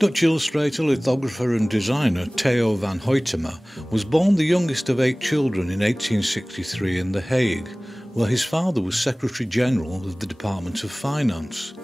Dutch illustrator, lithographer and designer Theo van Hoytema was born the youngest of eight children in 1863 in The Hague, where his father was Secretary General of the Department of Finance.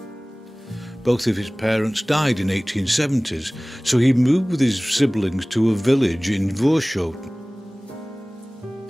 Both of his parents died in 1870s, so he moved with his siblings to a village in Voorschoten.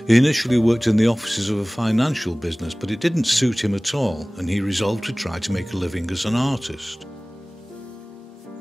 He initially worked in the offices of a financial business, but it didn't suit him at all, and he resolved to try to make a living as an artist.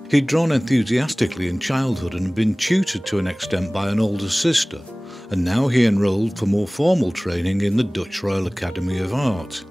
He'd drawn enthusiastically in childhood and been tutored to an extent by an older sister, and now he enrolled for more formal training in the Dutch Royal Academy of Art.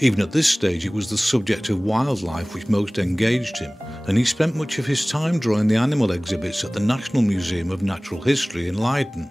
Even at this stage, it was the subject of wildlife which most engaged him, and he spent much of his time drawing the animal exhibits at the National Museum of Natural History in Leiden.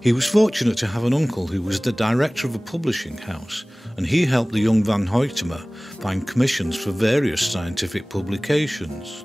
He was fortunate to have an uncle who was the director of a publishing house, and he helped the young Van Hoytema find commissions for various scientific publications.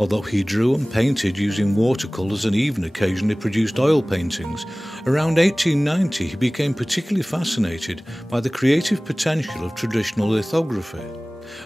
Although he drew and painted using watercolours and even occasionally produced oil paintings, around 1890 he became particularly fascinated by the creative potential of traditional lithography.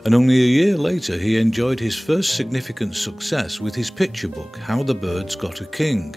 And only a year later he enjoyed his first significant success with his picture book, How the Birds Got a King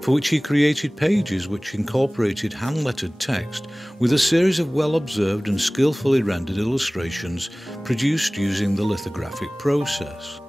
for which he created pages which incorporated hand-lettered text with a series of well-observed and skillfully rendered illustrations produced using the lithographic process.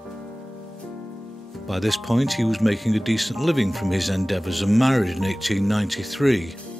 By this point he was making a decent living from his endeavours and married in 1893.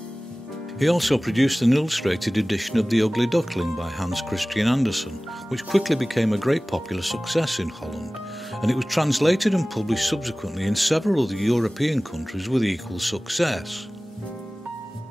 He also produced an illustrated edition of The Ugly Duckling by Hans Christian Andersen, which quickly became a great popular success in Holland, and it was translated and published subsequently in several other European countries with equal success.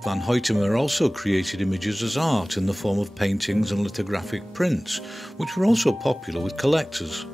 Van Hoytema also created images as art in the form of paintings and lithographic prints, which were also popular with collectors.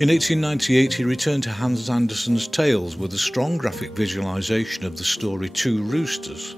In 1898 he returned to Hans Andersen's Tales with a strong graphic visualization of the story Two Roosters.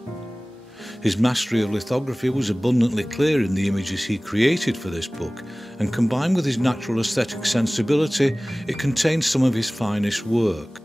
His mastery of lithography was abundantly clear in the images he created for this book, and combined with his natural aesthetic sensibility, it contains some of his finest work.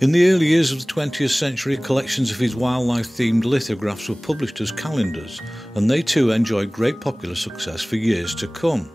In the early years of the 20th century, collections of his wildlife themed lithographs were published as calendars, and they too enjoyed great popular success for years to come.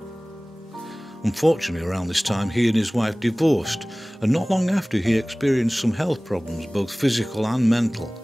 Unfortunately, around this time, he and his wife divorced, and not long after, he experienced some health problems, both physical and mental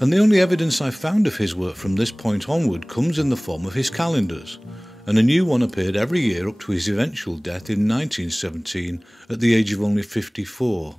and the only evidence I found of his work from this point onward comes in the form of his calendars, and a new one appeared every year up to his eventual death in 1917 at the age of only 54.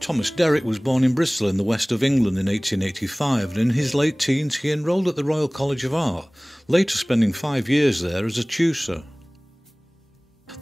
Thomas Derrick was born in Bristol in the west of England in 1885 and in his late teens he enrolled at the Royal College of Art, later spending five years there as a tutor.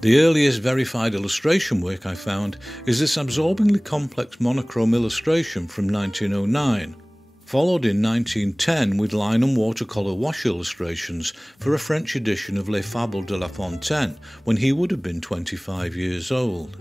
The earliest verified illustration work I found is this absorbingly complex monochrome illustration from 1909, followed in 1910 with line and watercolour wash illustrations for a French edition of Les Fables de La Fontaine when he would have been 25 years old.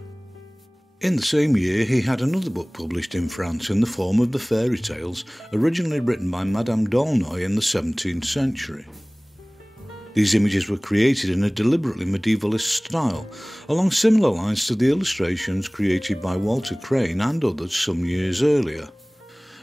In the same year, he had another book published in France in the form of the fairy tales originally written by Madame d'Aulnoy in the 17th century. These images were created in a deliberately medievalist style, along similar lines to the illustrations created by Walter Crane and others some years earlier.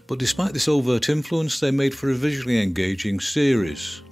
But despite this overt influence, they made for a visually engaging series.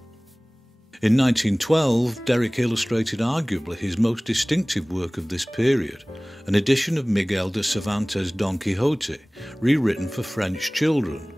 In 1912, Derrick illustrated arguably his most distinctive work of this period, an edition of Miguel de Cervantes' Don Quixote, rewritten for French children.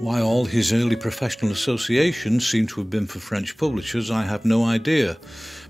Why all his early professional associations seem to have been for French publishers, I have no idea,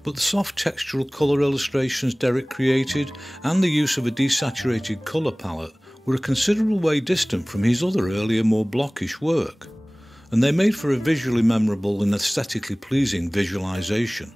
but the soft textural colour illustrations Derrick created and the use of a desaturated colour palette were a considerable way distant from his other earlier, more blockish work, and they made for a visually memorable and aesthetically pleasing visualisation.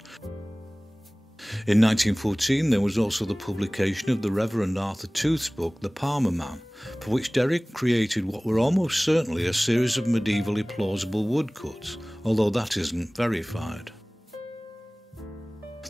In 1914, there was also the publication of the Reverend Arthur Tooth's book, The Palmer Man, for which Derrick created what were almost certainly a series of medievally plausible woodcuts, although that isn't verified.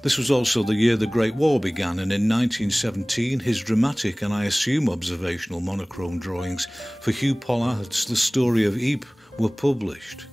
This was also the year the Great War began, and in 1917 his dramatic and I assume observational monochrome drawings for Hugh Pollard's The Story of Ypres were published.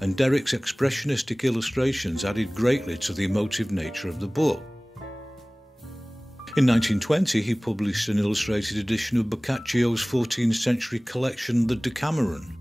And Derrick's expressionistic illustrations added greatly to the emotive nature of the book. In 1920, he published an illustrated edition of Boccaccio's 14th century collection, The Decameron.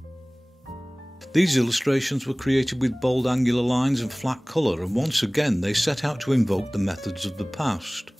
These illustrations were created with bold angular lines and flat colour, and once again they set out to invoke the methods of the past.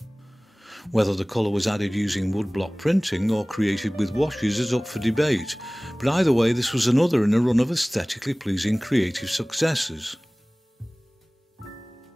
Whether the colour was added using woodblock printing or created with washes is up for debate, but either way this was another in a run of aesthetically pleasing creative successes.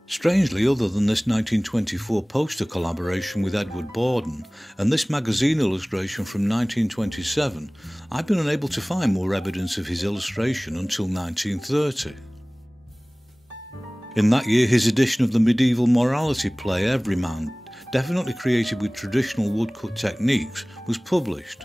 Strangely, other than this 1924 poster collaboration with Edward Bawden and this magazine illustration from 1927, I've been unable to find more evidence of his illustration until 1930. In that year, his edition of the medieval morality play Everyman definitely created with traditional woodcut techniques, was published,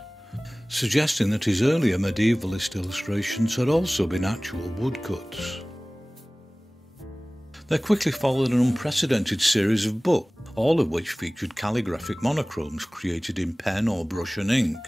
suggesting that his earlier medievalist illustrations had also been actual woodcuts. There quickly followed an unprecedented series of books, all of which featured calligraphic monochromes created in pen or brush and ink.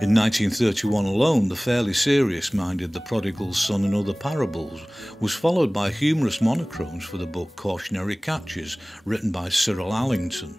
In 1931 alone, the fairly serious minded The Prodigal Son and Other Parables was followed by humorous monochromes for the book Cautionary Catches, written by Cyril Alington.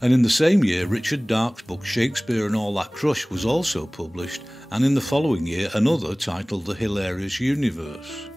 And in the same year, Richard Dark's book Shakespeare and All That Crush was also published, and in the following year, another titled The Hilarious Universe.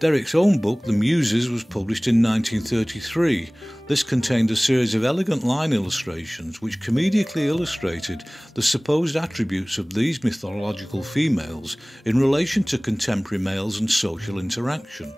Derrick's own book, The Muses, was published in 1933. This contained a series of elegant line illustrations which comedically illustrated the supposed attributes of these mythological females in relation to contemporary males and social interaction.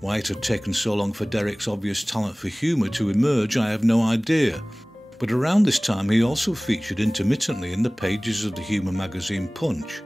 Why it had taken so long for Derrick's obvious talent for humour to emerge, I have no idea. But around this time, he also featured intermittently in the pages of the humour magazine Punch.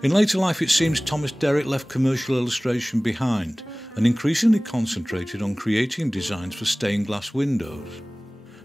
In later life, it seems Thomas Derrick left commercial illustration behind and increasingly concentrated on creating designs for stained glass windows.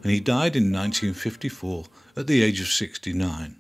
And he died in 1954 at the age of 69.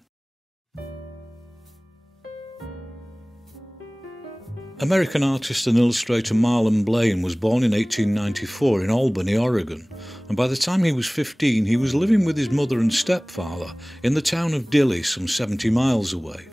American artist and illustrator Mahlon Blaine was born in 1894 in Albany, Oregon, and by the time he was 15 he was living with his mother and stepfather in the town of Dilley, some 70 miles away.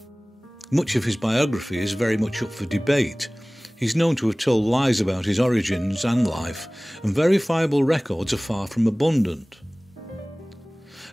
Much of his biography is very much up for debate. He's known to have told lies about his origins and life, and verifiable records are far from abundant.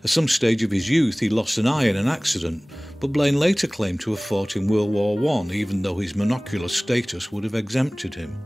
At some stage of his youth he lost an eye in an accident, but Blaine later claimed to have fought in World War I, even though his monocular status would have exempted him.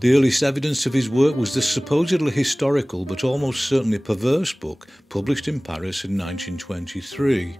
The earliest evidence of his work was the supposedly historical but almost certainly perverse book published in Paris in 1923.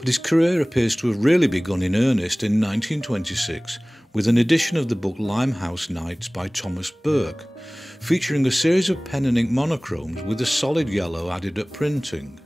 But his career appears to have really begun in earnest in 1926 with an edition of the book Limehouse Nights by Thomas Burke, featuring a series of pen and ink monochromes with a solid yellow added at printing.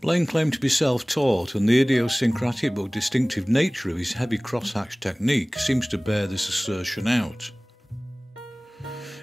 Blaine claimed to be self-taught and the idiosyncratic but distinctive nature of his heavy crosshatch technique seems to bear this assertion out.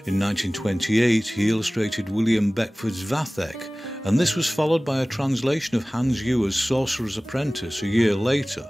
In 1928 he illustrated William Beckford's Vathek and this was followed by a translation of Hans Ewers' Sorcerer's Apprentice a year later.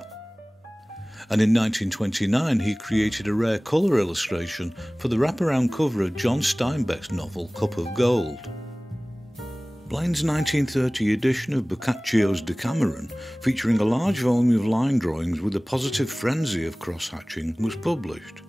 And in 1929 he created a rare colour illustration for the wraparound cover of John Steinbeck's novel Cup of Gold. Blaine's 1930 edition of Boccaccio's Decameron, featuring a large volume of line drawings with a positive frenzy of cross-hatching, was published.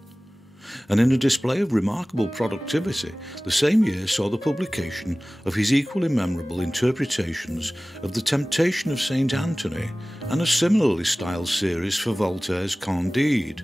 And in a display of remarkable productivity, the same year saw the publication of his equally memorable interpretations of The Temptation of St. Anthony and a similarly styled series for Voltaire's Candide.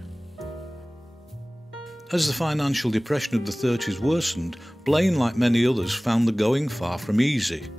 As the financial depression of the 30s worsened, Blaine, like many others, found the going far from easy.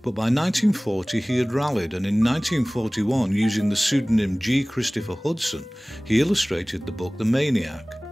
But by 1940 he had rallied, and in 1941, using the pseudonym G. Christopher Hudson, he illustrated the book The Maniac.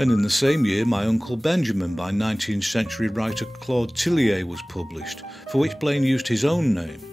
And in the same year, My Uncle Benjamin by 19th century writer Claude Tillier was published, for which Blaine used his own name.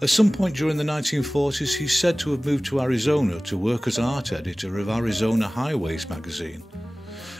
At some point during the 1940s, he's said to have moved to Arizona to work as art editor of Arizona Highways magazine.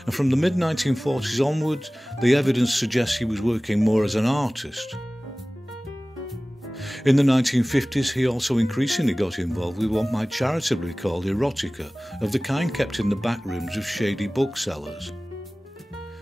And from the mid 1940s onwards, the evidence suggests he was working more as an artist. In the 1950s, he also increasingly got involved with what might charitably be called erotica, of the kind kept in the back rooms of shady booksellers.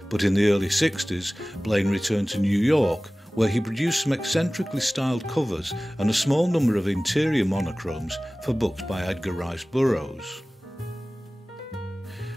But in the early 60s, Blaine returned to New York where he produced some eccentrically styled covers and a small number of interior monochromes for books by Edgar Rice Burroughs.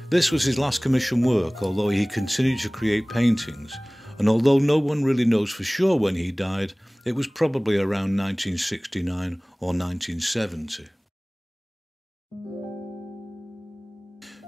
This was his last commissioned work, although he continued to create paintings, and although no one really knows for sure when he died, it was probably around 1969 or 1970.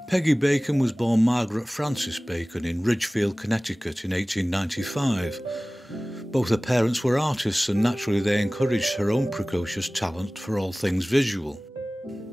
Peggy Bacon was born Margaret Frances Bacon in Ridgefield, Connecticut in 1895. Both her parents were artists and naturally they encouraged her own precocious talent for all things visual.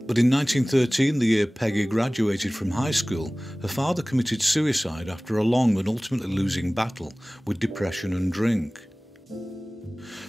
But in 1913, the year Peggy graduated from high school, her father committed suicide after a long and ultimately losing battle with depression and drink.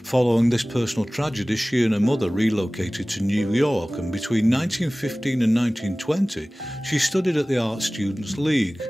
Following this personal tragedy, she and her mother relocated to New York, and between 1915 and 1920, she studied at the Art Students League.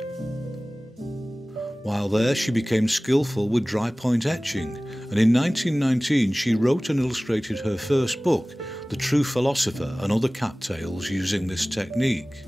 While there, she became skillful with dry point etching, and in 1919 she wrote and illustrated her first book, The True Philosopher and Other Cat Tales, using this technique.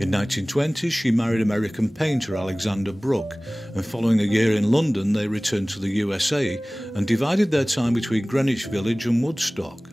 In 1920, she married American painter Alexander Brooke, and following a year in London, they returned to the USA and divided their time between Greenwich Village and Woodstock.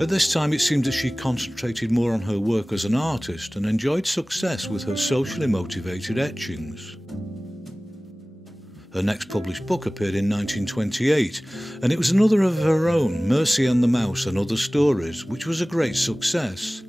At this time, it seemed that she concentrated more on her work as an artist and enjoyed success with her socially motivated etchings. Her next published book appeared in 1928, and it was another of her own, Mercy and the Mouse and Other Stories, which was a great success.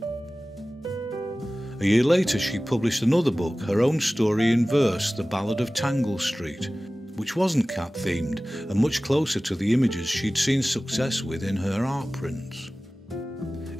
A year later, she published another book, her own story in verse, The Ballad of Tangle Street, which wasn't cat themed and much closer to the images she'd seen success with in her art prints.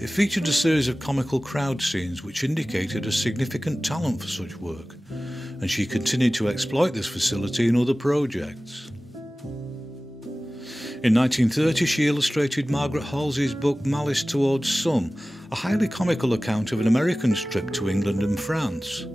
It featured a series of comical crowd scenes which indicated a significant talent for such work, and she continued to exploit this facility in other projects. In 1930, she illustrated Margaret Halsey's book Malice Towards Some, a highly comical account of an American's trip to England and France.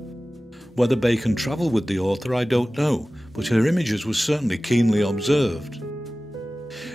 Whether Bacon travelled with the author, I don't know, but her images were certainly keenly observed.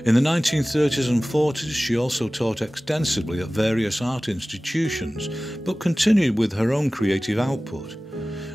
In the 1930s and 40s, she also taught extensively at various art institutions, but continued with her own creative output.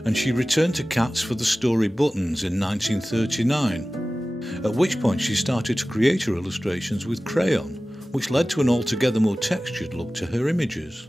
And she returned to cats for the story Buttons in 1939, at which point she started to create her illustrations with crayon, which led to an altogether more textured look to her images.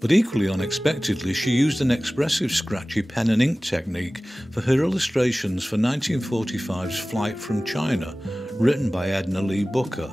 But equally unexpectedly, she used an expressive scratchy pen and ink technique for her illustrations for 1945's Flight from China, written by Edna Lee Booker.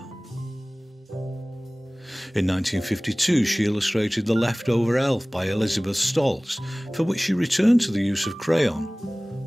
In 1952, she illustrated The Leftover Elf by Elizabeth Stoltz, for which she returned to the use of crayon,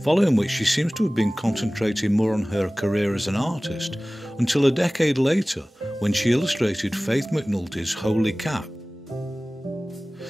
following which she seems to have been concentrating more on her career as an artist until a decade later when she illustrated Faith McNulty's Holy Cat.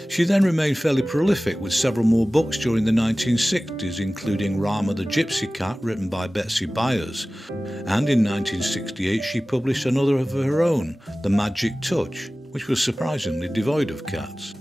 She then remained fairly prolific with several more books during the 1960s, including Rama the Gypsy Cat, written by Betsy Byars, and in 1968 she published another of her own, The Magic Touch, which was surprisingly devoid of cats.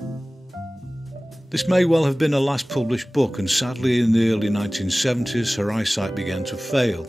This may well have been her last published book, and sadly, in the early 1970s, her eyesight began to fail,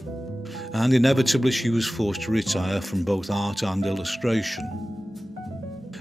and inevitably she was forced to retire from both art and illustration.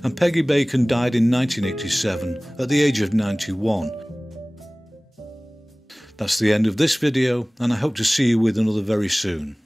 And Peggy Bacon died in 1987 at the age of 91. That's the end of this video, and I hope to see you with another very soon.